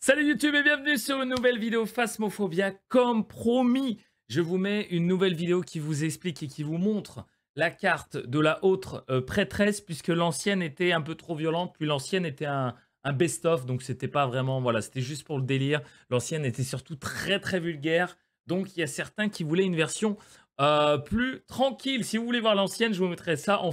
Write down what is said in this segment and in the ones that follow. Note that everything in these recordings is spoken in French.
Salut YouTube et bienvenue sur une nouvelle vidéo Phasmophobia. Comme promis, je vous mets une nouvelle vidéo qui vous explique et qui vous montre la carte de la haute euh, prêtresse puisque l'ancienne était un peu trop violente, puis l'ancienne était un, un best-of, donc c'était pas vraiment, voilà, c'était juste pour le délire. L'ancienne était surtout très très vulgaire, donc il y a certains qui voulaient une version euh, plus tranquille. Si vous voulez voir l'ancienne, je vous mettrai ça en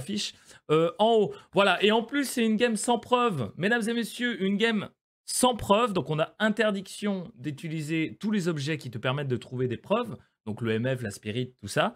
fiche euh, en haut. Voilà, et en plus c'est une game sans preuve. Mesdames et messieurs, une game sans preuve, donc on a interdiction d'utiliser tous les objets qui te permettent de trouver des preuves, donc le MF, la spirit, tout ça,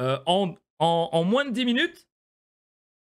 euh, en, en, en moins de 10 minutes.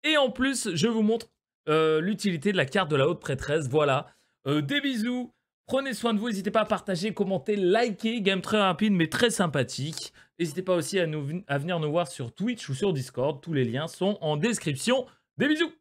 Et en plus, je vous montre euh, l'utilité de la carte de la haute prêtresse. Voilà. Euh, des bisous. Prenez soin de vous. N'hésitez pas à partager, commenter, liker. Game très rapide mais très sympathique. N'hésitez pas aussi à, venir nous voir sur Twitch ou sur Discord. Tous les liens sont en description. Des bisous.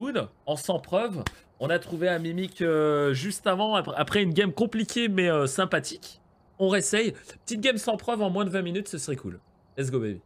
Good. En sans preuve. On a trouvé un mimique euh, juste avant, après une game compliquée mais euh, sympathique. On réessaye. Petite game sans preuve en moins de 20 minutes, ce serait cool. Let's go baby.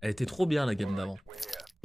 Elle était trop bien la game d'avant.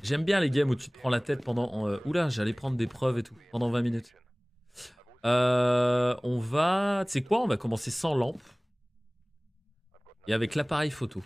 J'aime bien les games où tu te prends la tête pendant... Euh, oula, j'allais prendre des preuves et tout, pendant 20 minutes. Euh, on va... Tu sais quoi On va commencer sans lampe. Et avec l'appareil photo.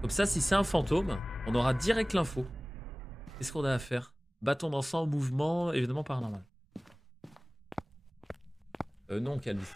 Comme ça, si c'est un fantôme, on aura direct l'info. Qu'est-ce qu'on a à faire? Bâton d'encens, mouvement, évidemment paranormal. Euh, non, Calvi.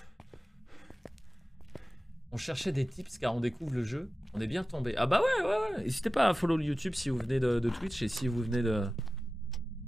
On cherchait des tips car on découvre le jeu. On est bien tombé. Ah bah ouais, ouais, ouais. N'hésitez pas à follow YouTube si vous venez de, Twitch et si vous venez de,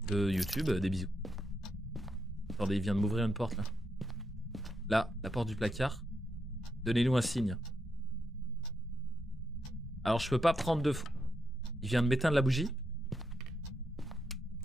de YouTube. Des bisous. Attendez, il vient de m'ouvrir une porte là. Là, la porte du placard. Donnez-nous un signe. Alors je peux pas prendre de... Il vient de m'éteindre la bougie.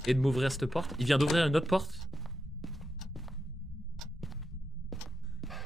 Et de m'ouvrir cette porte. Il vient d'ouvrir une autre porte.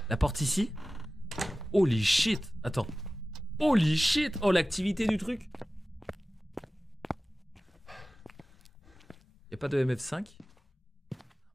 La porte ici. Holy shit Attends. Holy shit Oh, l'activité du truc Y'a pas de MF5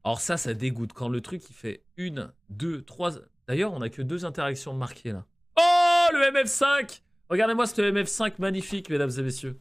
Alors ça, ça dégoûte. Quand le truc, il fait une, deux, trois... D'ailleurs, on a que deux interactions marquées, là. Oh, le MF5 Regardez-moi ce MF5 magnifique, mesdames et messieurs.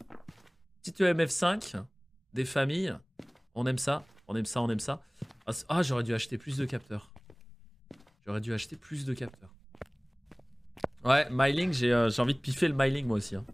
Petit MF5, des familles. On aime ça, on aime ça, on aime ça. Ah, Ah, j'aurais dû acheter plus de capteurs. J'aurais dû acheter plus de capteurs. Ouais, Myling, j'ai euh, envie de piffer le Myling moi aussi. hein.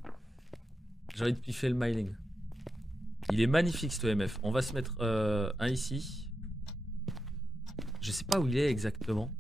J'ai envie de piffer le Myling. Il est magnifique ce MF. On va se mettre euh, un ici. Je sais pas où il est exactement.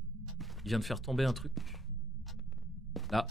Il vient de faire tomber un truc. Là.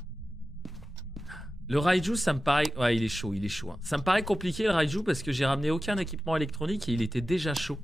Le Raiju, ça me paraît... Ouais, il est chaud, il est chaud. hein. Ça me paraît compliqué le Raiju parce que j'ai ramené aucun équipement électronique et il était déjà chaud.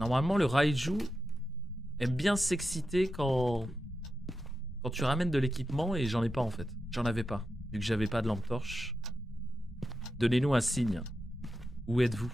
Normalement, le Raiju aime bien s'exciter quand... Quand tu ramènes de l'équipement et j'en ai pas en fait. J'en avais pas. Vu que j'avais pas de lampe torche. Donnez-nous un signe. Où êtes-vous?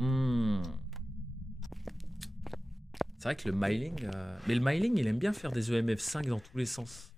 Hmm. C'est vrai que le Myling... euh, Mais le Myling, il aime bien faire des E EMF5 dans tous les sens.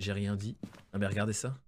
J'ai rien dit. Ah mais regardez ça.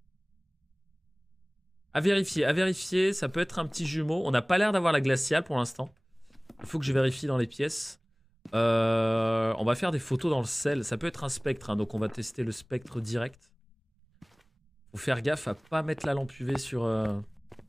À vérifier, à vérifier. Ça peut être un petit jumeau. On n'a pas l'air d'avoir la glaciale pour l'instant. Il faut que je vérifie dans les pièces. Euh, on va faire des photos dans le sel. Ça peut être un spectre, hein, donc on va tester le spectre direct. Faut faire gaffe à pas mettre la lampe UV euh,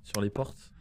sur les portes.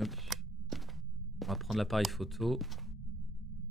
Hop. On va prendre l'appareil photo.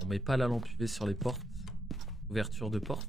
On met pas la lampe UV sur les portes. Ouverture de porte.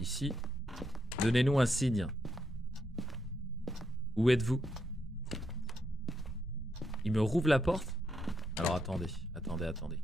Ici. Donnez-nous un signe. Où êtes-vous? Il me rouvre la porte Alors attendez, attendez, attendez.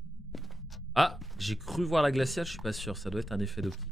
Ah, j'ai cru voir la glaciale, je suis pas sûr, ça doit être un effet d'optique.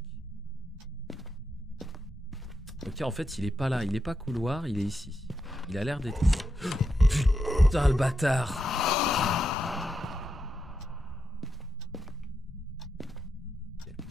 Ok, en fait, il est pas là, il est pas couloir, il est ici. Il a l'air d'être... Putain, le bâtard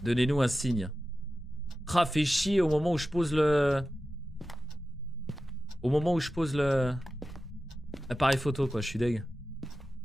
Donnez-nous un signe. Ah, fait chier au moment où je pose le... Au moment où je pose le... L'appareil photo, quoi, je suis deg.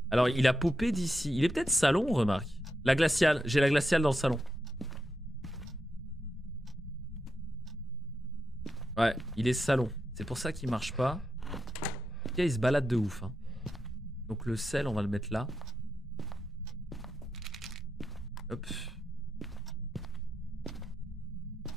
Alors, il a popé d'ici. Il est peut-être salon, remarque. La glaciale, j'ai la glaciale dans le salon. Ouais, il est salon. C'est pour ça qu'il marche pas. Ok, il se balade de ouf. hein. Donc le sel, on va le mettre là. Hop.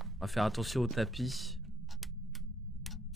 On va faire attention au tapis.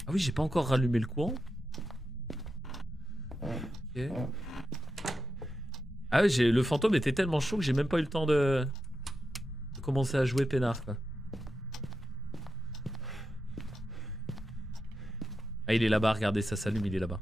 Ah oui, j'ai pas encore rallumé le courant. Ah oui, le fantôme était tellement chaud que j'ai même pas eu le temps de... commencer à jouer peinard. Ah il est là-bas, regardez, ça s'allume, il est là-bas.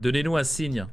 Donnez-nous un signe.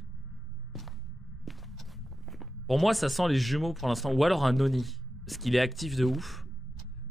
Pour moi, ça sent les jumeaux pour l'instant. Ou alors un Noni. Parce qu'il est actif de ouf.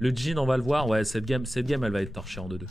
Le Jin, on va le voir. Ouais, cette game, cette game elle va être torchée en 2-2.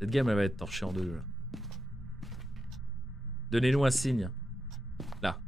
Cette game, elle va être torchée en 2-2. Donnez-nous un signe. Là.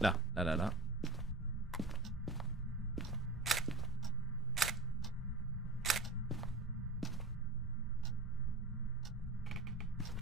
Là, là, là, là.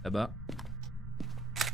Là-bas.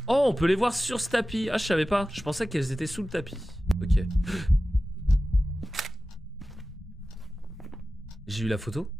Oh, on peut les voir sur ce tapis. Ah, je savais pas. Je pensais qu'elles étaient sous le tapis. Ok. J'ai eu la photo.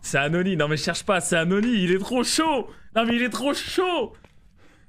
C'est Anony. Non mais cherche pas, c'est Anony. Il est trop chaud. Non mais il est trop chaud.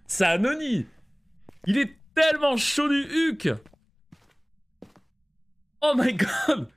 C'est Anony. Il est tellement chaud du huc. Oh my god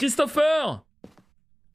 Christopher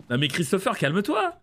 Non mais Christopher, calme-toi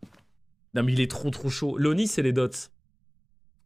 Non mais il est trop trop chaud. Loni, c'est les dots.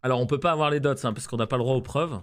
Alors on peut pas avoir les dots, hein, parce qu'on n'a pas le droit aux preuves.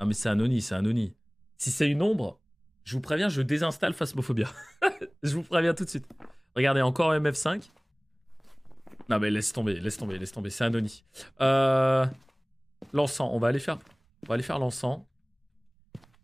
Non mais c'est Anony, c'est Anony. Si c'est une ombre, je vous préviens, je désinstalle Phasmophobia. je vous préviens tout de suite. Regardez, encore MF5. Non mais laisse tomber, laisse tomber, laisse tomber, c'est Anony. Euh... L'encens, on va aller faire... On va aller faire l'encens.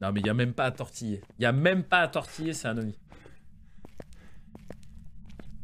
Non, mais il n'y a même pas à tortiller. Il n'y a même pas à tortiller, c'est un Oni.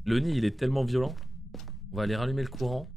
Le nid, il est tellement violent. On va aller rallumer le courant.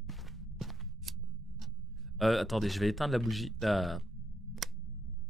Euh, attendez, je vais éteindre la bougie.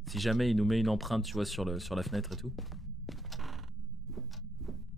Si jamais il nous met une empreinte, tu vois, sur, le, sur la fenêtre et tout.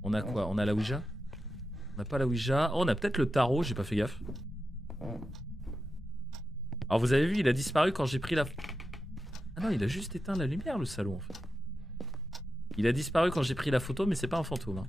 On a quoi? On a la Ouija? On n'a pas la Ouija. Oh, on a peut-être le tarot, j'ai pas fait gaffe. Alors vous avez vu, il a disparu quand j'ai pris la... Ah non, il a juste éteint la lumière, le salon, en fait. Il a disparu quand j'ai pris la photo, mais c'est pas un fantôme. Hein.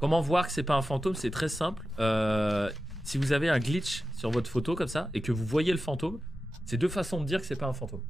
Comment voir que c'est pas un fantôme C'est très simple. Euh, si vous avez un glitch sur votre photo, comme ça, et que vous voyez le fantôme, c'est deux façons de dire que c'est pas un fantôme.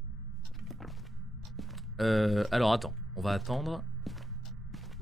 Euh, alors, attends. On va attendre.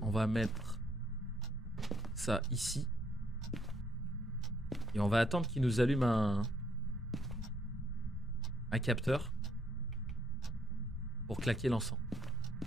On va mettre ça ici. Et on va attendre qu'il nous allume un... Un capteur pour claquer l'encens.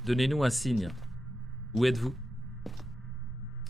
Donnez-nous un signe. Où êtes-vous?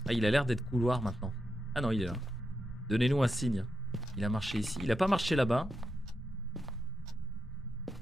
Ah, il a l'air d'être couloir maintenant. Ah non, il est là. Donnez-nous un signe. Il a marché ici. Il a pas marché là-bas.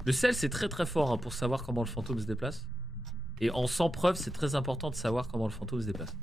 Le sel, c'est très très fort hein, pour savoir comment le fantôme se déplace. Et en sans preuve, c'est très important de savoir comment le fantôme se déplace.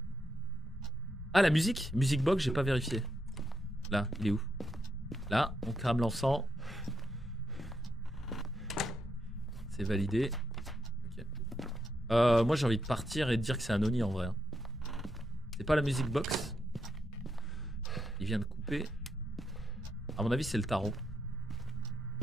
Ah, la musique Music box, j'ai pas vérifié. Là, il est où? Là, on crame l'encens. C'est validé. Euh, moi j'ai envie de partir et de dire que c'est un Oni en vrai. C'est pas la music box. Il vient de couper. À mon avis c'est le tarot.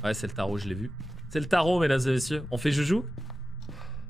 Ouais c'est le tarot, je l'ai vu. C'est le tarot mesdames et messieurs. On fait joujou?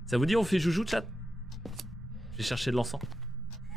Ça vous dit on fait joujou chat? Je vais chercher de l'encens.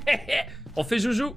on fait joujou?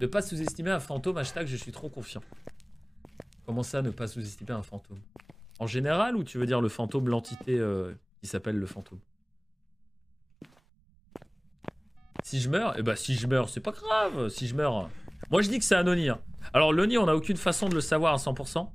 Ne pas sous-estimer un fantôme, hashtag je suis trop confiant. Comment ça ne pas sous-estimer un fantôme? En général ou tu veux dire le fantôme, l'entité euh, qui s'appelle le fantôme? Si je meurs, eh bah si je meurs, c'est pas grave. Si je meurs, moi je dis que c'est un Oni. Alors l'Oni, on a aucune façon de le savoir à 100%.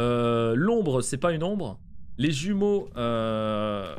Euh, l'ombre, c'est pas une ombre. Les jumeaux, euh,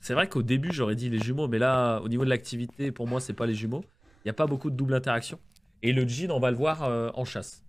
c'est vrai qu'au début j'aurais dit les jumeaux, mais là, au niveau de l'activité, pour moi, c'est pas les jumeaux. Il n'y a pas beaucoup de double interaction. Et le djinn, on va le voir euh, en chasse.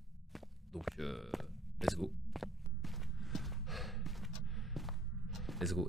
Donc, let's go.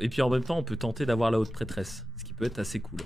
Et puis en même temps, on peut tenter d'avoir la haute prêtresse, ce qui peut être assez cool.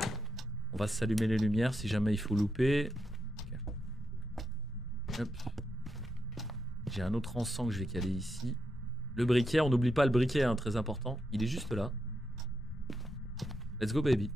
On va s'allumer les lumières si jamais il faut louper. J'ai un autre encens que je vais caler ici. Le briquet, on n'oublie pas le briquet, hein, très important. Il est juste là. Let's go baby.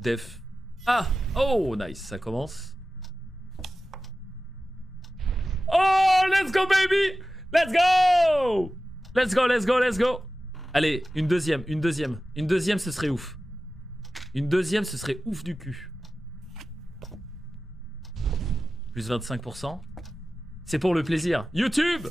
Def. Ah Oh, nice, ça commence. Oh, let's go baby Let's go Let's go, let's go, let's go Allez, une deuxième, une deuxième. Une deuxième, ce serait ouf. Une deuxième, ce serait ouf du cul. Plus 25%. C'est pour le plaisir. YouTube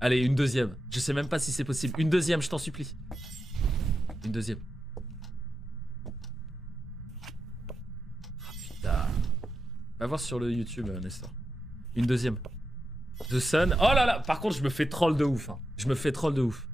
Allez, une deuxième. Je sais même pas si c'est possible. Une deuxième, je t'en supplie. Une deuxième. Ah putain. Va voir sur le YouTube, euh, Nestor. Une deuxième. The Sun. Oh là là Par contre, je me fais troll de ouf. hein. Je me fais troll de ouf.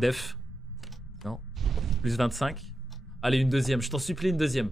Def. Plus 25. Allez, une deuxième. Je t'en supplie, une deuxième.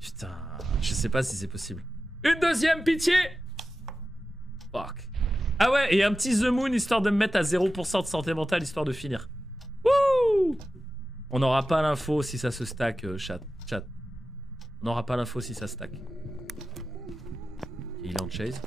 Putain. Je sais pas si c'est possible. Une deuxième, pitié Fuck. Ah ouais, et un petit The Moon histoire de me mettre à 0% de santé mentale histoire de finir. Wouh On n'aura pas l'info si ça se stack, euh, chat. chat. On n'aura pas l'info si ça stack. Il est en chase.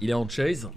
Il est en chase.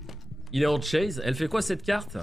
Il est en chase. Elle fait quoi cette carte?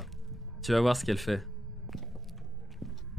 Tu vas voir ce qu'elle fait.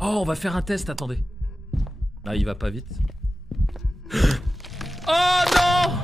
Oh, on va faire un test, attendez. Là, il va pas vite. Oh non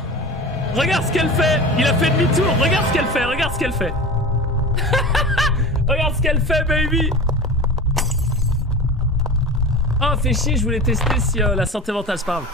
Regarde ce qu'elle fait Il a fait demi-tour Regarde ce qu'elle fait Regarde ce qu'elle fait Regarde ce qu'elle fait, baby Oh, fait chier, je voulais tester si euh, la santé mentale, pas grave.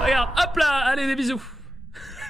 Regarde, hop là Allez, des bisous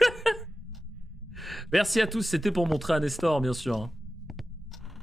Merci à tous, c'était pour montrer à Nestor, bien sûr. hein.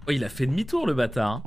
Oh, il a fait demi-tour, le bâtard.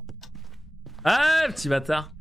Ah, petit bâtard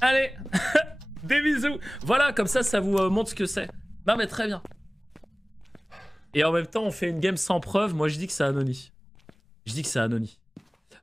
Allez Des bisous Voilà, comme ça, ça vous euh, montre ce que c'est. Non, mais très bien. Et en même temps, on fait une game sans preuve. Moi, je dis que c'est Anony. Je dis que c'est Anony.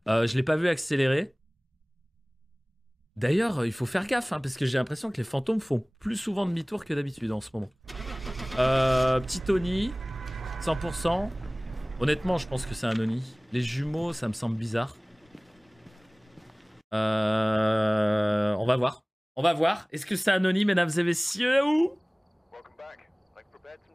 Euh, je l'ai pas vu accélérer. D'ailleurs, euh, il faut faire gaffe, hein, parce que j'ai l'impression que les fantômes font plus souvent demi-tour que d'habitude en ce moment. Euh, petit Tony, 100%. Honnêtement, je pense que c'est Anony. Les jumeaux, ça me semble bizarre. Euh, on va voir. On va voir. Est-ce que c'est Anony, mesdames et messieurs? Ou...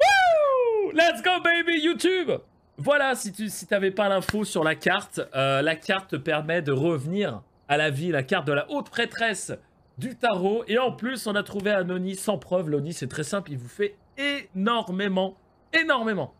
Wouh Let's go, baby, YouTube Voilà, si tu si t'avais pas l'info sur la carte, euh, la carte te permet de revenir à la vie, la carte de la haute prêtresse du tarot. Et en plus, on a trouvé Anony sans preuve. L'Oni, c'est très simple, il vous fait énormément, énormément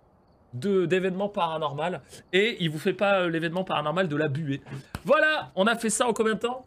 d'événements paranormaux. Et il vous fait pas euh, l'événement paranormal de la buée. Voilà, on a fait ça en combien de temps?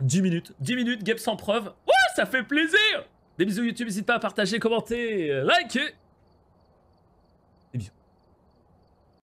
10 minutes. 10 minutes, game sans preuve. Ouais, ça fait plaisir Des bisous YouTube, n'hésite pas à partager, commenter, euh, liker